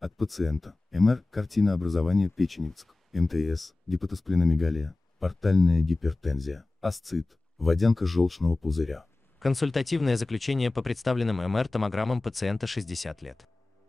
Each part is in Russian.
От пациента. МР, картина образования печенецк, МТС, гепатоспленомегалия, портальная гипертензия, асцит, водянка желчного пузыря. Консультативное заключение по представленным МР-томограммам пациента 60 лет.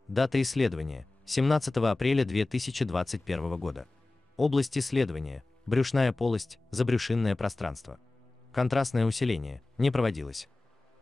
Дата исследования – 17 апреля 2021 года. Область исследования – брюшная полость, забрюшинное пространство. Контрастное усиление – не проводилось.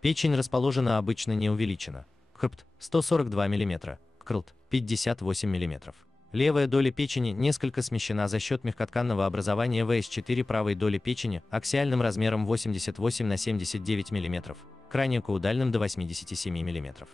Печень расположена обычно не увеличена. КРПТ – 142 мм, КРЛТ – 58 мм. Левая доля печени несколько смещена за счет мягкотканного образования ВС4 правой доли печени аксиальным размером 88 на 79 мм, крайне каудальным до 87 мм.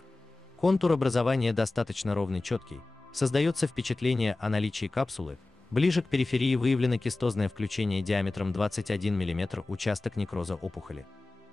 Контур образования достаточно ровный четкий, создается впечатление о наличии капсулы, ближе к периферии выявлено кистозное включение диаметром 21 мм участок некроза опухоли.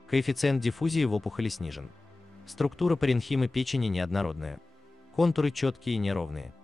Коэффициент диффузии в опухоли снижен. Структура паренхимы печени неоднородная. Контуры четкие и неровные.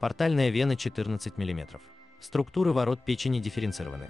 Портальная вена 14 мм. Структуры ворот печени дифференцированы.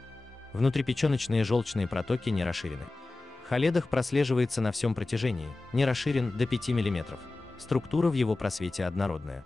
Внутрипеченочные желчные протоки не расширены. Холедах прослеживается на всем протяжении, не расширен до 5 мм. Структура в его просвете однородная.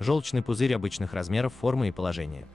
Желчный пузырь обычных размеров, формы и положения.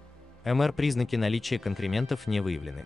МР признаки наличия конкрементов не выявлены.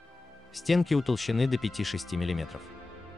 Стенки утолщены до 5-6 мм.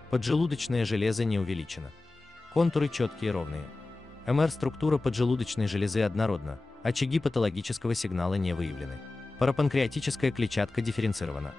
Поджелудочное железо не увеличено. Контуры четкие и ровные. МР структура поджелудочной железы однородна, Очаги патологического сигнала не выявлены. Парапанкреатическая клетчатка дифференцирована.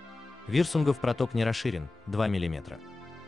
Вирсунгов проток не расширен, 2 мм.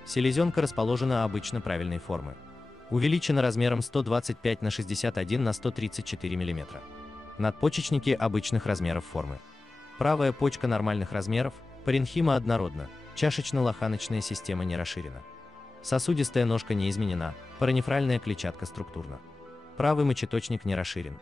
Селезенка расположена обычно правильной формы. Увеличена размером 125 на 61 на 134 мм. Надпочечники обычных размеров формы. Правая почка нормальных размеров, паренхима однородна, чашечно-лоханочная система не расширена. Сосудистая ножка не изменена, паранефральная клетчатка структурна. Правый мочеточник не расширен,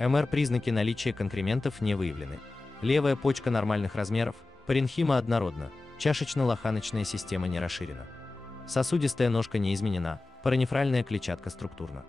МР признаки наличия конкрементов не выявлены. Левая почка нормальных размеров, паренхима однородна, чашечно-лоханочная система не расширена. Сосудистая ножка не изменена, паранефральная клетчатка структурна.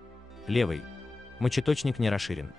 Левый. Мочеточник не расширен.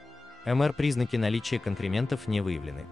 МР признаки наличия конкрементов не выявлены.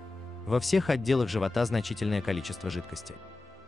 Во всех отделах живота значительное количество жидкости.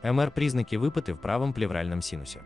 МР признаки выпоты в правом плевральном синусе.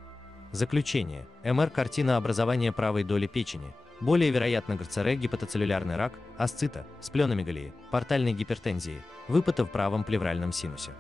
Заключение. МР картина образования правой доли печени, более вероятно ГРЦР, гепатоцеллюлярный рак, асцита, спленомегалии, портальной гипертензии, выпота в правом плевральном синусе.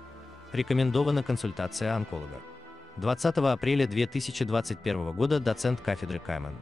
Рекомендована консультация онколога. 20 апреля 2021 года доцент кафедры Каймен.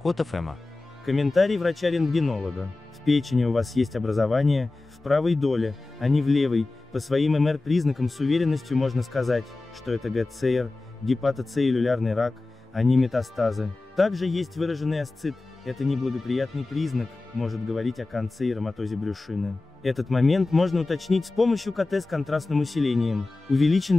Котов Эма. Комментарий врача-рентгенолога. В печени у вас есть образование, в правой доле, а не в левой. По своим МР-признакам с уверенностью можно сказать, что это ГЦР, гепатоцеллюлярный рак, а не метастазы. Также есть выраженный асцит, это неблагоприятный признак, может говорить о конце и роматозе брюшины. Этот момент можно уточнить с помощью КТ с контрастным усилением. Увеличен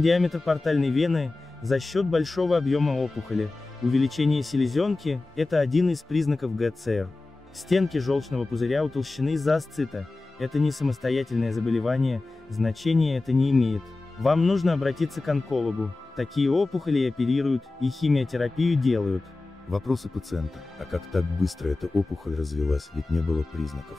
диаметр портальной вены за счет большого объема опухоли. Увеличение селезенки – это один из признаков ГЦР. Стенки желчного пузыря утолщены из-за асцита. Это не самостоятельное заболевание, значения это не имеет. Вам нужно обратиться к онкологу. Такие опухоли оперируют и химиотерапию делают. Вопросы пациента. А как так быстро эта опухоль развилась, ведь не было признаков?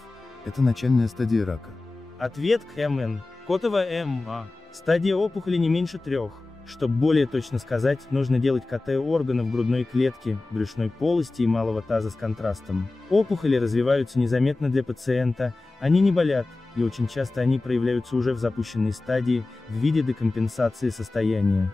Это начальная стадия рака. Ответ к МН. Котова МА. Стадия опухоли не меньше трех. Чтобы более точно сказать, нужно делать КТ органов грудной клетки, брюшной полости и малого таза с контрастом. Опухоли развиваются незаметно для пациента, они не болят, и очень часто они проявляются уже в запущенной стадии, в виде декомпенсации состояния.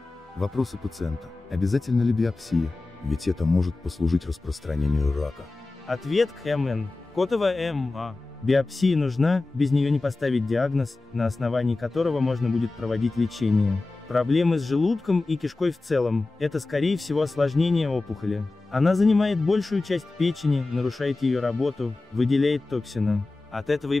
Вопросы пациента. Обязательно ли биопсия? ведь это может послужить распространению рака. Ответ к МН. Котова МА. Биопсия нужна, без нее не поставить диагноз, на основании которого можно будет проводить лечение. Проблемы с желудком и кишкой в целом – это скорее всего осложнение опухоли. Она занимает большую часть печени, нарушает ее работу, выделяет токсины. От этого и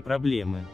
проблемы.